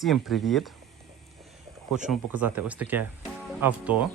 Всім привіт! Хочемо показати ось таке авто,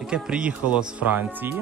яке приїхало з Франції.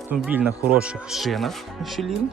Автомобіль на хороших шинах Michelin.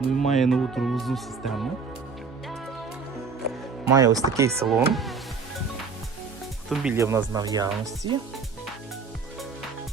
Ну і має нову тормозну систему. Має ось такий салон. Автомобіль є в нас в наявності.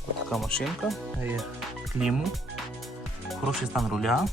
Ось така машинка, кліму, хороший стан руля.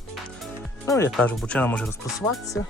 Ну, я кажу, бочина може розпасуватися.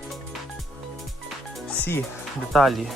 Всі деталі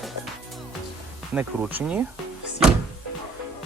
не кручені, всі,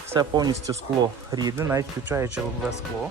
все повністю скло рідне, навіть включаючи лобове скло.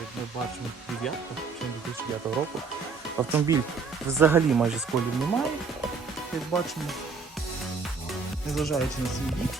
Як ми бачимо, дев'ятка, ще 2009 року. Автомобіль взагалі майже сколів немає, як бачимо, незважаючи на свій вік.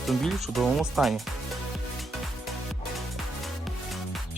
Автомобіль в чудовому стані.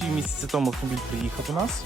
Пів місяця тому автомобіль приїхав у нас.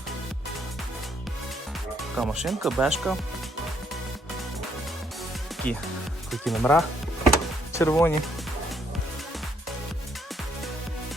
Така машинка, бешка. Такі круті номера червоні.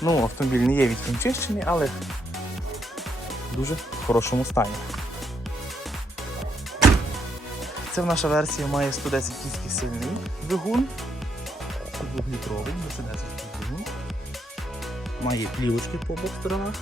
Ну, автомобіль не є відхімчищений, але в дуже хорошому стані. Це наша версія має 110 кінських сильний двигун. Двохлітровий, 110 двигун. Має плівочки по обох сторонах.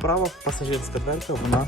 Права пасажирська дверка, вона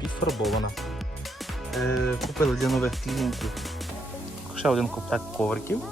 підфарбована. Е, купили для нових клієнтів ще один комплект ковриків.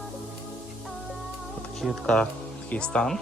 Отакий, така, такий стан.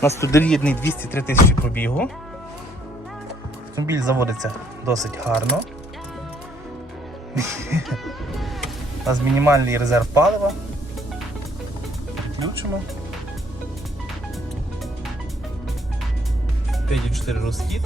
У нас тут рідний 203 тисячі пробігу. Автомобіль заводиться досить гарно. У нас мінімальний резерв палива. Включимо. 5,4 розхід.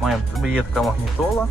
Маємо є така магнітола.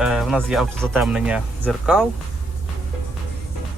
Е, в нас є автозатемнення дзеркал.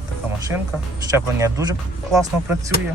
Така машинка. Щеплення дуже класно працює.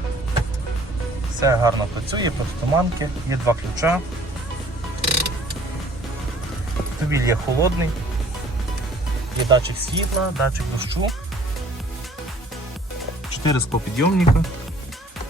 Все гарно працює, протитуманки, є два ключа. Автомобіль є холодний, є датчик світла, датчик дощу, 4 склопідйомника.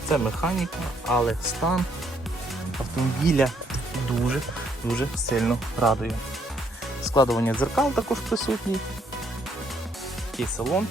Це механіка, але стан автомобіля дуже-дуже сильно радує. Складування дзеркал також присутній. Такий салон.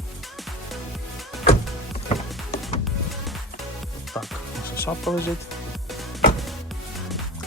Так, наша шапка лежить.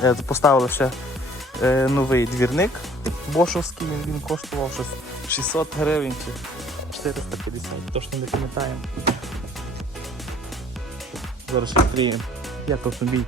Е, Поставили ще е, новий двірник бошовський, він, коштував щось 600 гривень чи 450, точно не пам'ятаємо. Зараз відкриємо, як автомобіль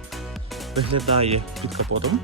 виглядає під капотом.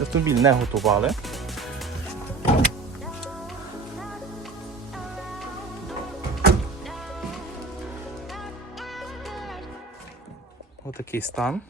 Автомобіль не готували. Отакий стан.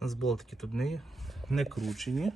У нас болтики тут не, не кручені.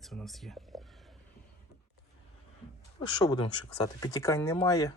Це у нас є? Ну, Що будемо ще казати? Підтікань немає.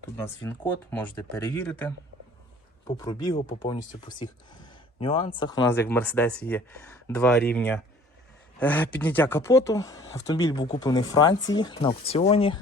Тут у нас він-код, можете перевірити по пробігу, по повністю по всіх нюансах. У нас, як в Мерседесі, є два рівня е, підняття капоту. Автомобіль був куплений в Франції на аукціоні.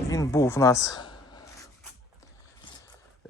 Він був у нас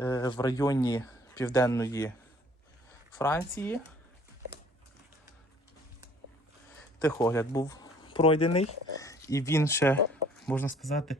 е, в районі Південної Франції. Техогляд був пройдений. І він ще, можна сказати,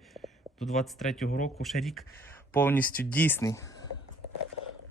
до 23-го року ще рік повністю дійсний.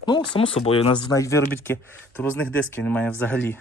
Ну, само собою, у нас навіть виробітки тормозних дисків немає взагалі.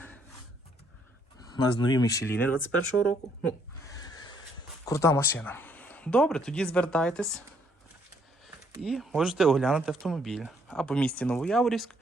У нас нові Мішеліни 21-го року. Ну, крута машина. Добре, тоді звертайтесь і можете оглянути автомобіль. Або в місті Новояворівськ,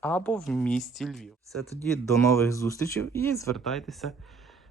або в місті Львів. Все тоді до нових зустрічей і звертайтеся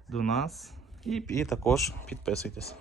до нас. І, і також підписуйтесь.